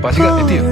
Básicamente, tío.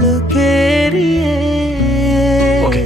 Ok.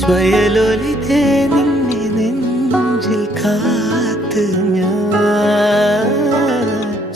സ്വയലൊലിതേ നിന്നെ നെഞ്ചിൽ കാത്ത് ഞാൻ.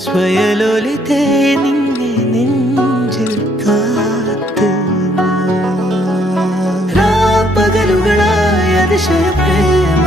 സ്വയലൊലിതേ നിന്നെ നെഞ്ചിൽ കാത്ത് രാപ്പകലുകളായ അതിശയ പ്രേമ